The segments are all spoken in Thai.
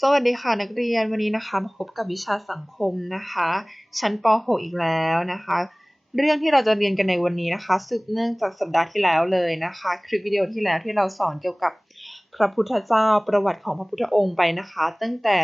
สวัสดีค่ะนักเรียนวันนี้นะคะมาพบกับวิชาสังคมนะคะ ชั้นป .6 อีกแล้วนะคะ เรื่องที่เราจะเรียนกันในวันนี้นะคะสืบเนื่องจากสัปดาห์ที่แล้วเลยนะคะ คลิปวิดีโอที่แล้วที่เราสอนเกี่ยวกับพระพุทธเจ้าประวัติของพระพุทธองค์ไปนะคะ ตั้งแต่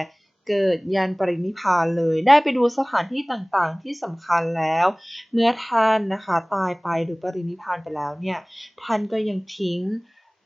เกิดยันปรินิพานเลย ได้ไปดูสถานที่ต่างๆ ที่สำคัญแล้ว เมื่อท่านนะคะตายไปหรือปรินิพานไปแล้วเนี่ยท่านก็ยังทิ้ง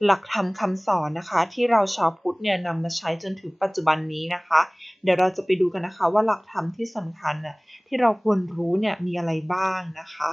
หลักธรรมคำสอนนะคะ ที่เราชาวพุทธเนี่ยนำมาใช้จนถึงปัจจุบันนี้นะคะ เดี๋ยวเราจะไปดูกันนะคะว่าหลักธรรมที่สำคัญน่ะที่เราควรรู้เนี่ยมีอะไรบ้างนะคะ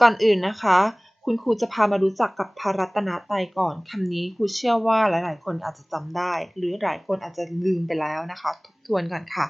ก่อนอื่นนะคะคุณครูจะพามารู้จักกับพระรัตนตรัยก่อนคำนี้ครูเชื่อว่าหลาย ๆ คนอาจจะจำได้ หรือหลายคนอาจจะลืมไปแล้วนะคะทบทวนก่อนค่ะ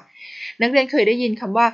นักเรียนเคยได้ยินคำว่า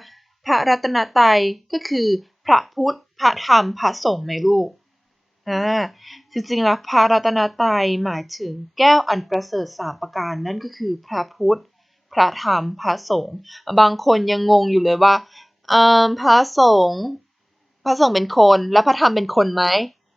พระรัตนตรัยก็คือ พระพุทธ ระธรรมพระสงฆ์ไหมลูกอ่าจริงๆแล้วพระรัตนตรัยหมายถึงแก้วอันประเสริฐสามประการนั่นก็คือพระพุทธ พระธรรม พระสงฆ์บางคนยังงงอยู่เลยว่าอ่าพระสงฆ์พระสงฆ์เป็นคน แล้วพระธรรมเป็นคนไหม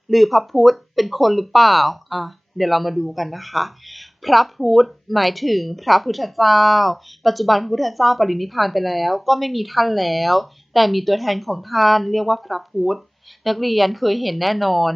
หรือพระพุทธเป็นคนหรือเปล่าอะเดี๋ยวเรามาดูกันนะคะ พระพุทธหมายถึงพระพุทธเจ้า ปัจจุบันพระพุทธเจ้าปรินิพานไปแล้ว ก็ไม่มีท่านแล้ว แต่มีตัวแทนของท่านเรียกว่าพระพุทธ นักเรียนเคยเห็นแน่นอน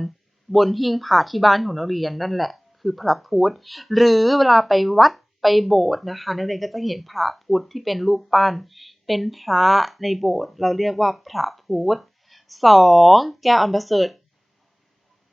บนหิ้งผาที่บ้านของนักเรียนนั่นแหละ คือพระพุทธ หรือเวลาไปวัดไปโบสถ์นะคะ นักเรียนก็จะเห็นพระพุทธที่เป็นรูปปั้น เป็นพระในโบสถ์เราเรียกว่าพระพุทธสองแก้วอันประเสริฐ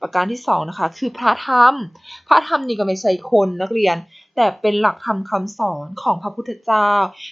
ประการที่สองนะคะคือพระธรรม พระธรรมนี่ก็ไม่ใช่คนนักเรียน แต่เป็นหลักธรรมคำสอนของพระพุทธเจ้า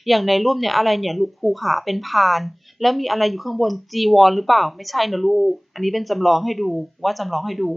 อย่างในรูปเนี่ยอะไรเนี่ยลูกครูขาเป็นพาน แล้วมีอะไรอยู่ข้างบนจีวรหรือเปล่าไม่ใช่นะลูก อันนี้เป็นจำลองให้ดูว่าจำลองให้ดู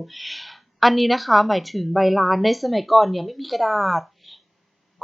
อันนี้นะคะหมายถึงใบลานในสมัยก่อนเนี่ยไม่มีกระดาษ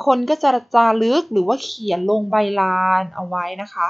คนก็จะจารึกหรือว่าเขียนลงใบลานเอาไว้นะคะ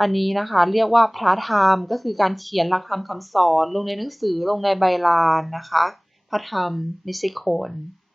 อันนี้นะคะเรียกว่าพระธรรมก็คือการเขียนหลักธรรมคำสอน ลงในหนังสือลงในใบลานนะคะ พระธรรมไม่ใช่คน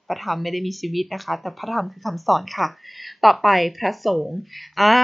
พระธรรมไม่ได้มีชีวิตนะคะ แต่พระธรรมคือคำสอนค่ะ ต่อไปพระสงฆ์อ่า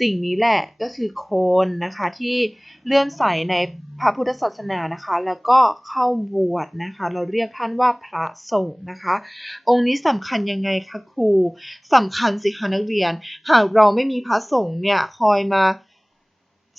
สิ่งนี้แหละก็คือคนนะคะที่เลื่อมใสในพระพุทธศาสนานะคะ แล้วก็เข้าบวชนะคะ เราเรียกท่านว่าพระสงฆ์นะคะ องค์นี้สำคัญยังไงคะครูสำคัญสิคะนักเรียน หากเราไม่มีพระสงฆ์เนี่ยคอยมา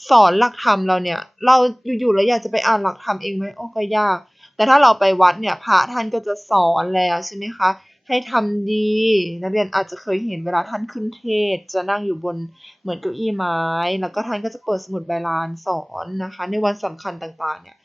สอนหลักธรรมเราเนี่ย เราอยู่ๆเราอยากจะไปอ่านหลักธรรมเองไหมโอ้ก็ยาก แต่ถ้าเราไปวัดเนี่ยพระท่านก็จะสอนแล้วใช่ไหมคะให้ทำดี นักเรียนอาจจะเคยเห็นเวลาท่านขึ้นเทศ จะนั่งอยู่บนเหมือนเก้าอี้ไม้ แล้วก็ท่านก็จะเปิดสมุดใบลานสอนนะคะ ในวันสำคัญต่างๆ เนี่ย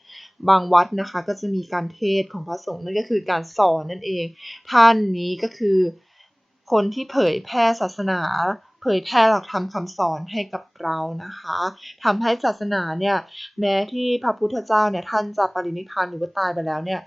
บางวัดนะคะก็จะมีการเทศของพระสงฆ์นั่นก็คือการสอนนั่นเอง ท่านนี้ก็คือคนที่เผยแพร่ศาสนา เผยแพร่หลักธรรมคำสอนให้กับเรานะคะทำให้ศาสนาเนี่ยแม้ที่พระพุทธเจ้าเนี่ยท่านจะปรินิพพานหรือว่าตายไปแล้วเนี่ย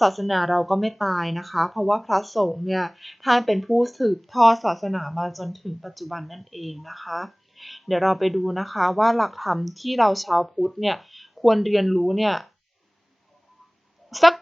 ศาสนาเราก็ไม่ตายนะคะ เพราะว่าพระสงฆ์เนี่ยท่านเป็นผู้สืบทอดศาสนามาจนถึงปัจจุบันนั่นเองนะคะ เดี๋ยวเราไปดูนะคะว่าหลักธรรมที่เราชาวพุทธเนี่ยควรเรียนรู้เนี่ยสัก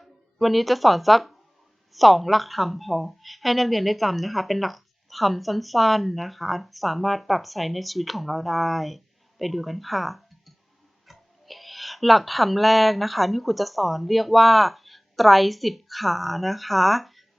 วันนี้จะสอนสักสองหลักธรรมพอ ให้นักเรียนได้จำนะคะ เป็นหลัก ธรรมสั้นๆนะคะ สามารถปรับใช้ในชีวิตของเราได้ ไปดูกันค่ะ หลักธรรมแรกนะคะที่ครูจะสอนเรียกว่าไตรสิทธขานะคะ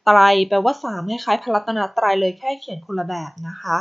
ไตรแปลว่าสามคล้ายๆพระรัตนตรเลยแค่เขียนคนละแบบนะคะ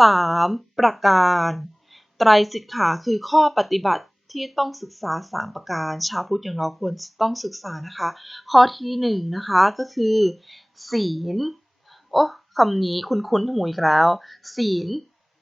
สามประการ ไตรสิทธขาคือข้อปฏิบัติที่ต้องศึกษา 3 ประการ ชาวพุทธอย่างเราควรต้องศึกษานะคะ ข้อที่1นนะคะก็คือ ศีล โอ้ คำนี้คุ้นคุ้นหูอีกแล้ว ศีล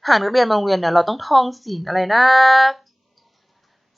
หากนักเรียนมาโรงเรียนเนี่ยเราต้องท่องศีลอะไรนะ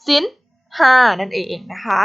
ศีลห้านั่นเองนะคะ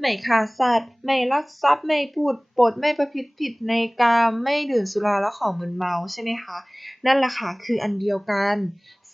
ไม่ฆ่าสัตว์ ไม่ลักทรัพย์ ไม่พูดปด ไม่ประพฤติผิดในกามไม่ดื่มสุราและของมึนเมาใช่ไหมคะ นั่นแหละค่ะคืออันเดียวกัน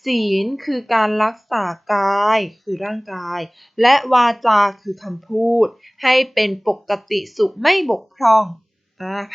ศีลคือการรักษากายคือร่างกาย และวาจาคือคำพูด ให้เป็นปกติสุขไม่บกพร่อง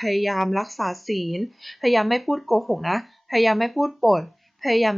พยายามรักษาศีล พยายามไม่พูดโกหกนะ พยายามไม่พูดปด พยายาม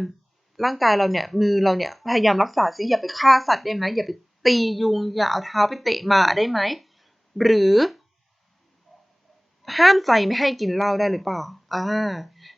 ร่างกายเราเนี่ย มือเราเนี่ย พยายามรักษาสิอย่าไปฆ่าสัตว์ได้ไหมอย่าไปตียุง อย่าเอาเท้าไปเตะหมาได้ไหม หรือ ห้ามใจไม่ให้กินเหล้าได้หรือเปล่า อ่า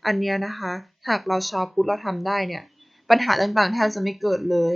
อันเนี้ยนะคะ หากเราชาวพุทธเราทำได้เนี่ย ปัญหาต่างๆแทบจะไม่เกิดเลย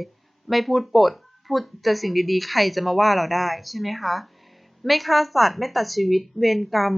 ไม่พูดปด พูดแต่สิ่งดีๆ ใครจะมาว่าเราได้ใช่ไหมคะ ไม่ฆ่าสัตว์ไม่ตัดชีวิต เวรกรรม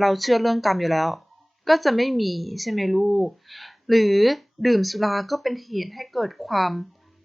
เราเชื่อเรื่องกรรมอยู่แล้ว ก็จะไม่มีใช่ไหมลูก หรือดื่มสุราก็เป็นเหตุให้เกิดความ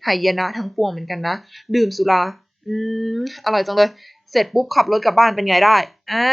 หายนะทั้งปวงเหมือนกันนะ ดื่มสุรา อืมอร่อยจังเลย เสร็จปุ๊บขับรถกลับบ้านเป็นไงได้อ่า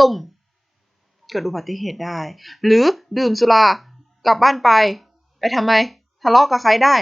ตุ่ม เกิดอุบัติเหตุได้ หรือดื่มสุรากลับบ้านไป ไปทำไม ทะเลาะกับใครได้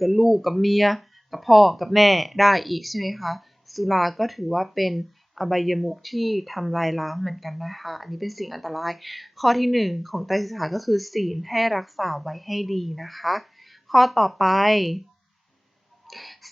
กับลูกกับเมีย กับพ่อกับแม่ได้อีกใช่ไหมคะ สุราก็ถือว่าเป็นอบายมุขที่ทำลายล้างเหมือนกันนะคะ อันนี้เป็นสิ่งอันตราย ข้อที่ 1 ของไตรสิกขาก็คือศีลให้รักษาไว้ให้ดีนะคะ ข้อต่อไป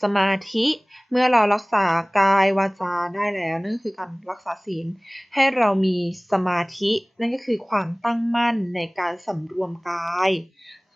สมาธิเมื่อเรารักษากายวาจาได้แล้วนั่นคือการรักษาศีลให้เรามีสมาธิ นั่นก็คือความตั้งมั่นในการสำรวมกาย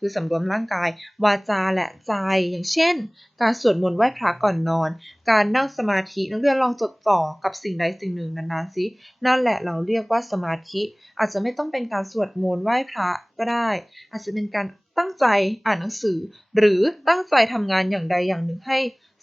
คือสำรวมร่างกาย วาจาและใจ อย่างเช่น การสวดมนต์ไหว้พระก่อนนอน การนั่งสมาธินักเรียนลองจดจ่อกับสิ่งใดสิ่งหนึ่งนานๆสินั่นแหละเราเรียกว่าสมาธิ อาจจะไม่ต้องเป็นการสวดมนต์ไหว้พระก็ได้ อาจจะเป็นการตั้งใจอ่านหนังสือ หรือตั้งใจทำงานอย่างใดอย่างหนึ่งให้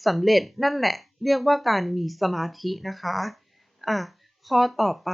สำเร็จนั่นแหละ เรียกว่าการมีสมาธินะคะอะข้อต่อไป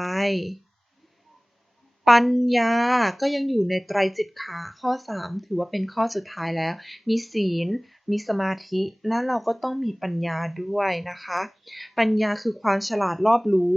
ปัญญาก็ยังอยู่ในไตรจิตขาข้อ 3 ถือว่าเป็นข้อสุดท้ายแล้ว มีศีล มีสมาธิ และเราก็ต้องมีปัญญาด้วยนะคะ ปัญญาคือความฉลาดรอบรู้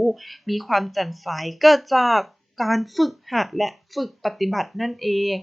มีความแจ่มใสเกิดจากการฝึกหัดและฝึกปฏิบัตินั่นเอง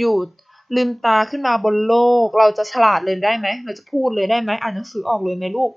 อยู่ๆลืมตาขึ้นมาบนโลก เราจะฉลาดเลยได้ไหม เราจะพูดเลยได้ไหมอ่านหนังสือออกเลยไหมลูก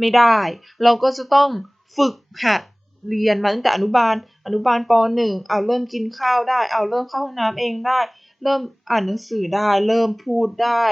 ไม่ได้ เราก็จะต้องฝึกหัด เรียนมาตั้งแต่อนุบาล อนุบาลป .1 เอาเริ่มกินข้าวได้ เอาเริ่มเข้าห้องน้ำเองได้ เริ่มอ่านหนังสือได้ เริ่มพูดได้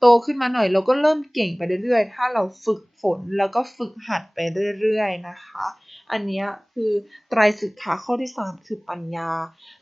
โตขึ้นมาหน่อยเราก็เริ่มเก่งไปเรื่อยๆ ถ้าเราฝึกฝนแล้วก็ฝึกหัดไปเรื่อยๆนะคะ อันนี้คือไตรสิกขาข้อที่ 3 คือปัญญา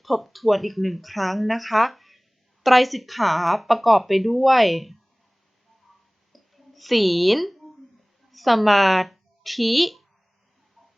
ทบทวนอีกหนึ่งครั้งนะคะ ไตรสิกขาประกอบไปด้วย ศีล สมาธิ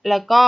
แล้วก็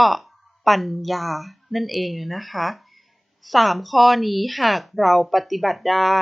ปัญญานั่นเองนะคะสามข้อนี้หากเราปฏิบัติได้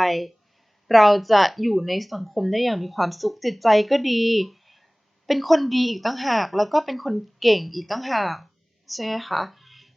เราจะอยู่ในสังคมได้อย่างมีความสุขจิตใจก็ดี เป็นคนดีอีกตั้งหาก แล้วก็เป็นคนเก่งอีกตั้งหากใช่ไหมคะ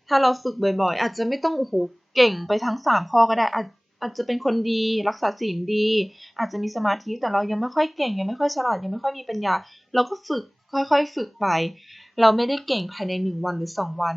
ถ้าเราฝึกบ่อยๆ อาจจะไม่ต้องโอ้โหเก่งไปทั้งสามข้อก็ได้อาจอาจจะเป็นคนดีรักษาศีลดี อาจจะมีสมาธิแต่เรายังไม่ค่อยเก่งยังไม่ค่อยฉลาดยังไม่ค่อยมีปัญญา เราก็ฝึกค่อยๆ ฝึกไป เราไม่ได้เก่งภายในหนึ่งวันหรือสองวัน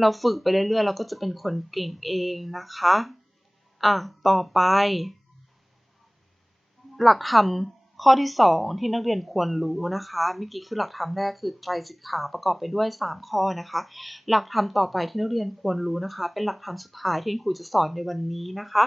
เราฝึกไปเรื่อยๆ เราก็จะเป็นคนเก่งเองนะคะ อะ ต่อไป หลักธรรมข้อที่ 2 ที่นักเรียนควรรู้นะคะเมื่อกี้คือหลักธรรมแรกคือไตรสิกขาประกอบไปด้วย 3 ข้อนะคะ หลักธรรมต่อไปที่นักเรียนควรรู้นะคะ เป็นหลักธรรมสุดท้ายที่ครูจะสอนในวันนี้นะคะ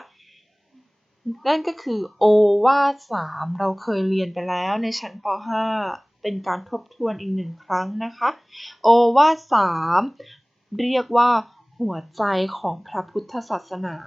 นั่นก็คือโอวาทสามเราเคยเรียนไปแล้วในชั้นป .5 เป็นการทบทวนอีกหนึ่งครั้งนะคะ โอวาสามเรียกว่าหัวใจของพระพุทธศาสนา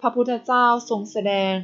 พระพุทธเจ้าทรงแสดง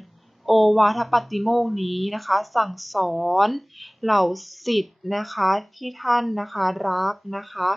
โอวาทปฏิโมกนี้นะคะ สั่งสอนเหล่าสิทธิ์นะคะที่ท่านนะคะรักนะคะ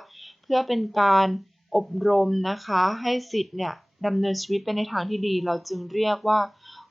เพื่อเป็นการอบรมนะคะให้สิทธิ์เนี่ยดำเนินชีวิตไปในทางที่ดี เราจึงเรียกว่า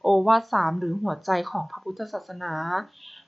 โอวาทสามหรือหัวใจของพระพุทธศาสนา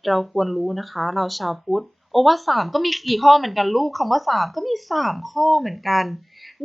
เราควรรู้นะคะ เราชาวพุทธโอว่าสามก็มีกี่ข้อเหมือนกันลูกคำว่าสามก็มีสามข้อเหมือนกัน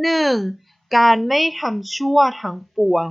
หนึ่งการไม่ทำชั่วทั้งปวง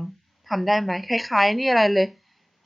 ทำได้ไหมคล้าย ๆ นี่อะไรเลย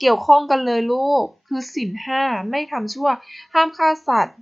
เกี่ยวข้องกันเลยลูกคือสินห้าไม่ทำชั่ว ห้ามฆ่าสัตว์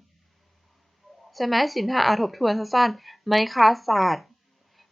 ใช่ไหมสินห้าอาทบทวนสั้นๆไม่ฆ่าสัตว์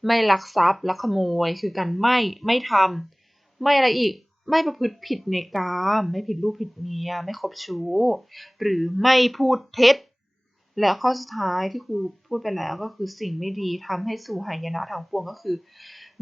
ไม่ลักทรัพย์ลักขโมยคือการไม่ไม่ทำไม่อะไรอีก ไม่ประพฤติผิดในกาม ไม่ผิดลูกผิดเมีย ไม่คบชู้ หรือไม่พูดเท็จ และข้อสุดท้ายที่ครูพูดไปแล้วก็คือสิ่งไม่ดีทำให้สู่หายนะทางปวงก็คือ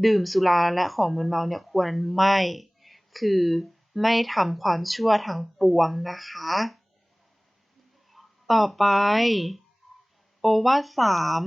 ดื่มสุราและของมึนเมาเนี่ยควรไม่ คือไม่ทำความชั่วทางปวงนะคะ ต่อไป โอวาทสาม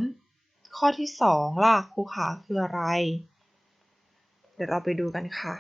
ข้อที่สองล่ะครูขาคืออะไร เดี๋ยวเราไปดูกันค่ะ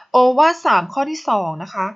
โอ วาสามข้อที่สองนะคะ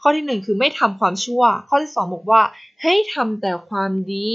ข้อที่หนึ่งคือไม่ทำความชั่ว ข้อที่สองบอกว่าให้ทำแต่ความดี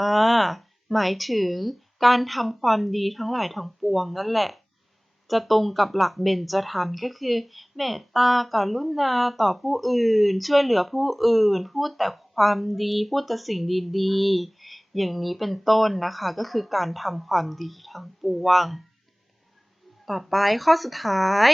อ่าหมายถึงการทำความดีทั้งหลายทั้งปวงนั่นแหละ จะตรงกับหลักเบญจธรรมก็คือเมตตากรุณาต่อผู้อื่น ช่วยเหลือผู้อื่น พูดแต่ความดีพูดแต่สิ่งดีๆ อย่างนี้เป็นต้นนะคะก็คือการทำความดีทั้งปวง ต่อไปข้อสุดท้าย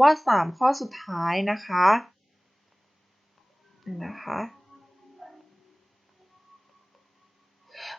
วาทสามข้อสุดท้ายนะคะนะคะ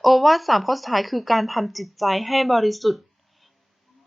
โอวาทสามข้อสุดท้ายคือการทำจิตใจให้บริสุทธิ์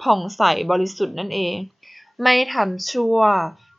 ผ่องใสบริสุทธิ์นั่นเอง ไม่ทำชั่ว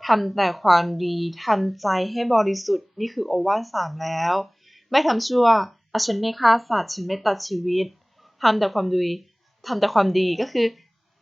ทำแต่ความดีทำใจให้บริสุทธิ์นี่คือโอวาทสามแล้ว ไม่ทำชั่วอฉันไม่ฆ่าสัตว์ฉันไม่ตัดชีวิตทำแต่ความดีทำแต่ความดีก็คือ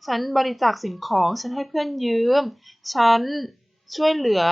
ฉันบริจาคสิ่งของ ฉันให้เพื่อนยืม ฉันช่วยเหลือ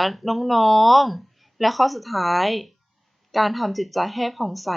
น้องๆ และข้อสุดท้าย การทำจิตใจให้ผ่องใส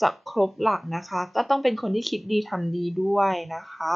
จะครบหลักนะคะ ก็ต้องเป็นคนที่คิดดีทำดีด้วยนะคะ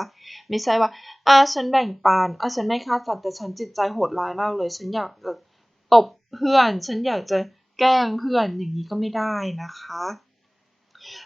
ไม่ใช่ว่าอ่าฉันแบ่งปันอ่าฉันไม่ฆ่าสัตว์แต่ฉันจิตใจโหดร้ายมากเลย ฉันอยากจะตบเพื่อน ฉันอยากจะแกล้งเพื่อนอย่างนี้ก็ไม่ได้นะคะ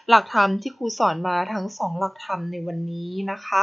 หลักธรรมที่ครูสอนมาทั้งสองหลักธรรมในวันนี้นะคะ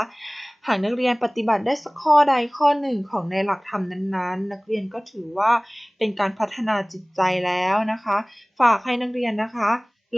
หากนักเรียนปฏิบัติได้สักข้อใดข้อหนึ่งของในหลักธรรมนั้นๆ นักเรียนก็ถือว่าเป็นการพัฒนาจิตใจแล้วนะคะ ฝากให้นักเรียนนะคะ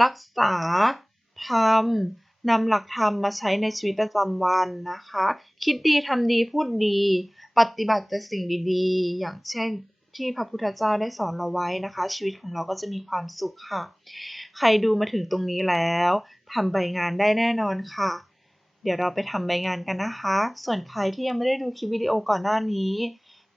รักษาธรรมนำหลักธรรมมาใช้ในชีวิตประจำวันนะคะ คิดดีทำดีพูดดี ปฏิบัติแต่สิ่งดีๆ อย่างเช่นที่พระพุทธเจ้าได้สอนเราไว้นะคะ ชีวิตของเราก็จะมีความสุขค่ะ ใครดูมาถึงตรงนี้แล้วทำใบงานได้แน่นอนค่ะ เดี๋ยวเราไปทำใบงานกันนะคะ ส่วนใครที่ยังไม่ได้ดูคลิปวิดีโอก่อนหน้านี้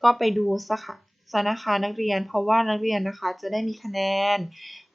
ก็ไปดูสักนะคะนักเรียน เพราะว่านักเรียนนะคะจะได้มีคะแนน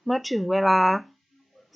เมื่อถึงเวลา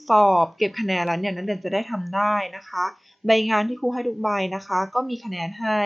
สอบเก็บคะแนนแล้วเนี่ยนักเรียนจะได้ทำได้นะคะ ใบงานที่ครูให้ทุกใบนะคะ ก็มีคะแนนให้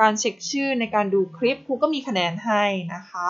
การเช็คชื่อในการดูคลิปครูก็มีคะแนนให้นะคะ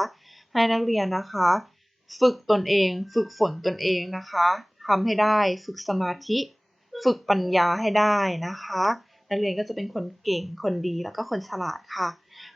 ให้นักเรียนนะคะ ฝึกตนเอง ฝึกฝนตนเองนะคะทำให้ได้ฝึกสมาธิ ฝึกปัญญาให้ได้นะคะ นักเรียนก็จะเป็นคนเก่งคนดีแล้วก็คนฉลาดค่ะ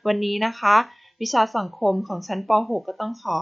วันนี้นะคะ วิชาสังคมของชั้นป .6 ก็ต้องขอ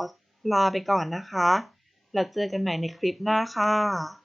ลาไปก่อนนะคะ แล้วเจอกันใหม่ในคลิปหน้าค่ะ